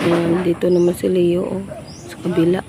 Ayan, dito naman si Leo oh, sa kabila.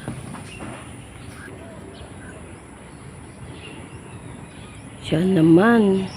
Siya naman.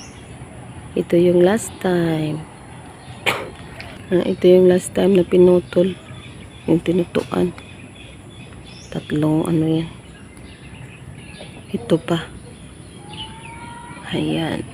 Ito yung last time. Ah, ito yung last time na pinutol. Yung tinutuan. Tatlong ano yan. Ito pa. Ayan.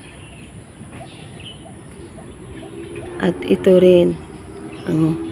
At ito rin. Ang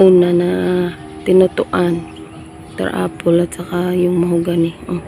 una na tinutuan. Apple at saka yung mahogany. Oh,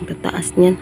ang tataas niyan.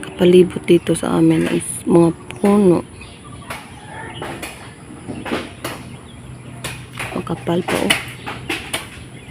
Kapalibot dito sa amin is mga puno. Makapal pa oh.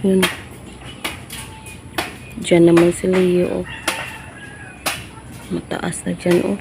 Yun. Diyan naman si Leo oh. Mataas na dyan oh.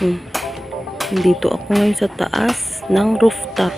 Hmm. Dito ako ngayon sa taas ng rooftop.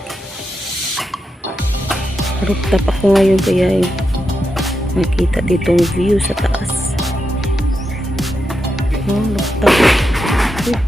Rooftop ako ngayon kaya eh, makita ditong view sa taas. Oh, rooftop. Oh.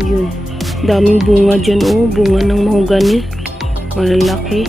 Yun. Daming bunga dyan oh. Bunga ng mahogany. Malalaki.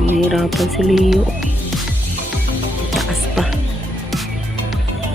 Mahirapan si Leo.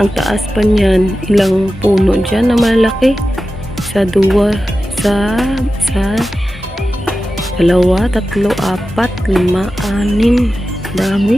Ang taas pa niyan, ilang puno dyan na malaki. Sa dua, sa, sa, dalawa, tatlo, apat, lima, anim. Dami.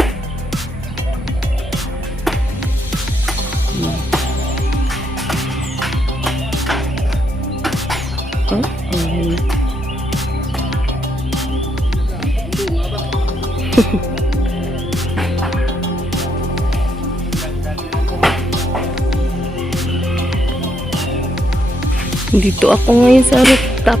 Dito ako ngayon sa rooftop.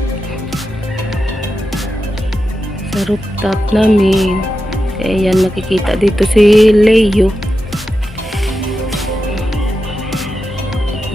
Sa rooftop namin. Kaya yan makikita dito si Leo.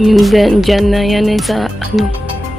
Yung dyan, dyan na yan eh, sa ano,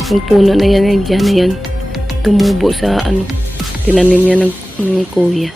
yung puno na yan eh, dyan na yan. Tumubo sa ano, tinanim niya ng, ni kuya.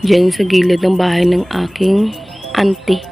Dyan sa gilid ng bahay ng aking auntie.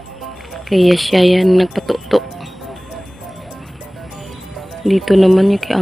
Kaya siya yan nagpatuto. Dito naman yung kay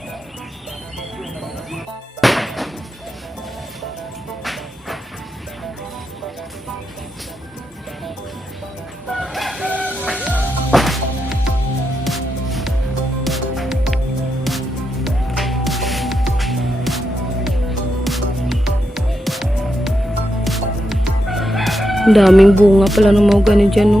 daming bunga pala ng mga ganun dyan, no?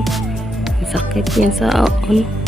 Sakit yan sa, ano,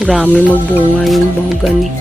Marami magbunga yung mahogany. Ayun.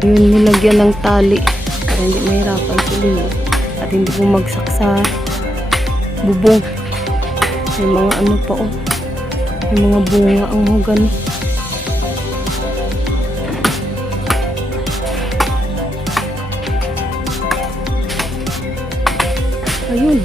Yun, nilagyan ng tali para hindi mahirapan sila at hindi bumagsak sa bubong. May mga ano pa oh. May mga bunga ang mahogany. Ayun.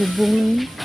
Bubong yun.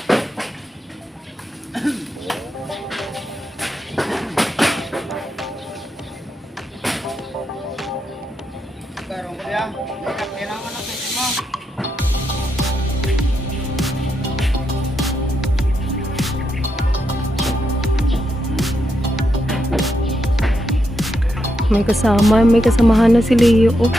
May kasama, may kasamahan na si Leo. Oh.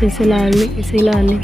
Yung si Lali, yung si Lali.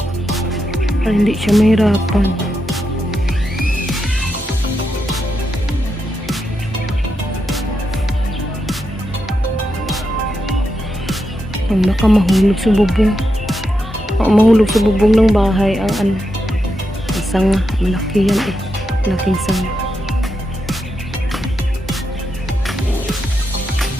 Para hindi siya mahirapan. Ang baka mahulog sa bubong. O, mahulog sa bubong ng bahay ang ano. Ang sanga. Malaki yan eh. Malaking sanga.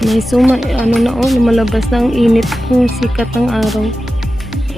May suma, ano na oh, lumalabas na ang init ng sikat ng araw.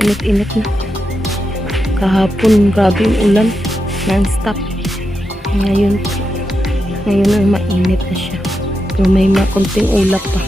Init-init na. Kahapon, grabe yung ulan. Non-stop. Ngayon, ngayon ay mainit na siya. Pero may makunting ulap pa.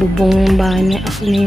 Bubong yung bahay ni, ni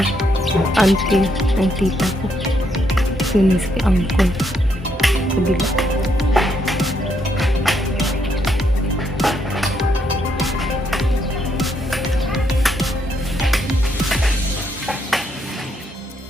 auntie, ang tita ko. Yun si uncle. Kabila.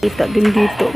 Kita din dito.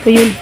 Ito yun.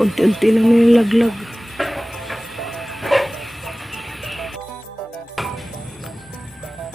Unti-unti lang nilaglag.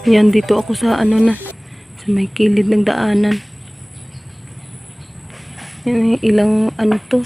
Yan, dito ako sa ano na, sa may kilid ng daanan. Yan, ilang ano to,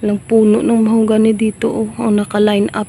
ilang puno ng mahogani dito oh, ang naka-line up.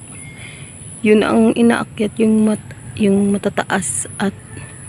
Yun ang inaakyat yung mat, yung matataas at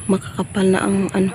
makakapal na ang ano,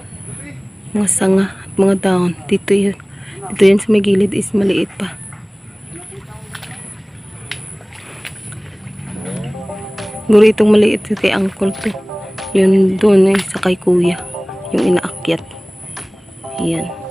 mga sanga at mga dahon. Dito yun. Dito yan sa may gilid is maliit pa. Guro itong maliit kay uncle to. Yun doon eh, sa kay kuya. Yung inaakyat. Ayan.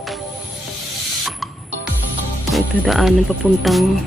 Ito daanan papuntang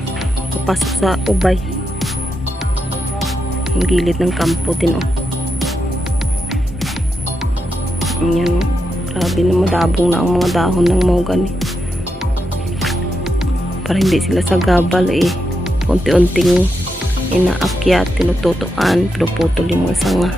papasok sa ubay. Yung gilid ng kampo din oh. Ayan oh. Grabe na madabong na ang mga dahon ng mahogany. Para hindi sila sa gabal eh. Unti-unting inaakyat, tinututuan, pinuputol yung mga sanga.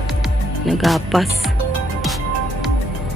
Nagapas.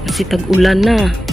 Kasi tag-ulan na.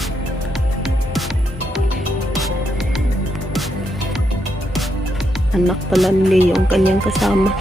Anak pala ni Leo ang kanyang kasama.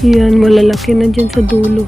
Yan, malalaki na dyan sa dulo.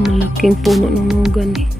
Malaking puno ng mga gani.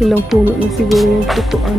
Ilang puno na siguro yung tutuan.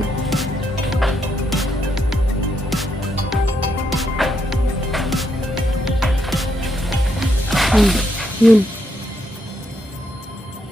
Hmm. Yun.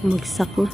Magsak na.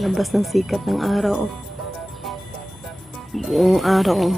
Labas ng sikat ng araw. Oh. Buong araw. Oh.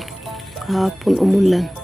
Kahapon umulan.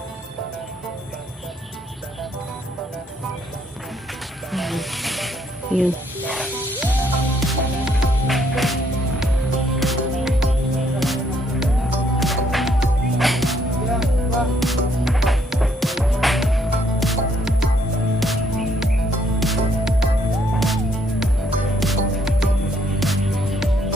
Yun.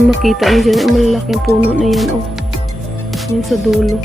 Makita niyo dyan, ang malalaking puno na yan, oh. Yan sa dulo.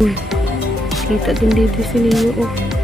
Hmm. Kita din dito si Leo, oh.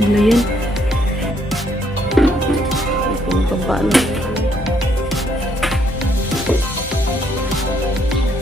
Huwag na yan. Ang baba na.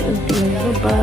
Unti ang baba.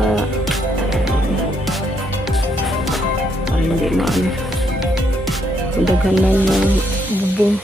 Para hindi maano. Madagalan ng bubong.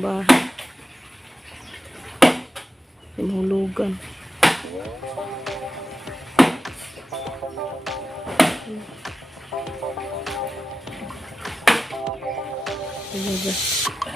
Bahay. Sinulugan. Talaga. mataas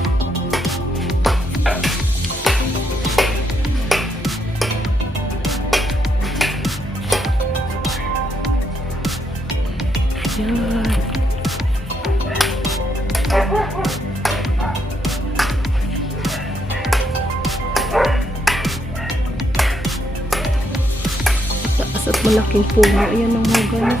puno. Ayan ang mga gano'n.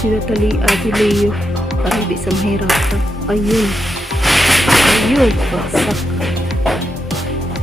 Sila tali Aguileo para hindi sa mahirapan. Ayun. Ayun, bagsak.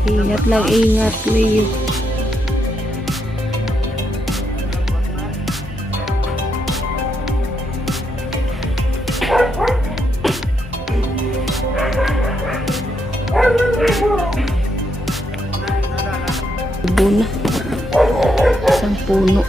Ingat lang, ingat, Leo. Tubo na. Isang puno.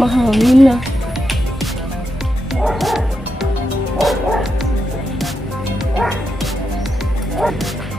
Mahangin na.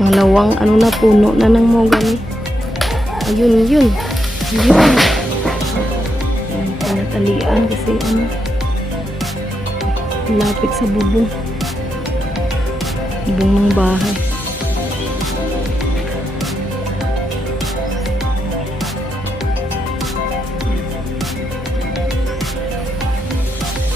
Malawang ano na puno na ng mogani. Ayun, yun. Ayun. Ayun, panatalian kasi ano. Lapit sa bubong. Bubong ng bahay.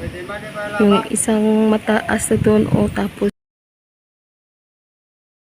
Pwede ba ba Yung isang mataas na doon o tapos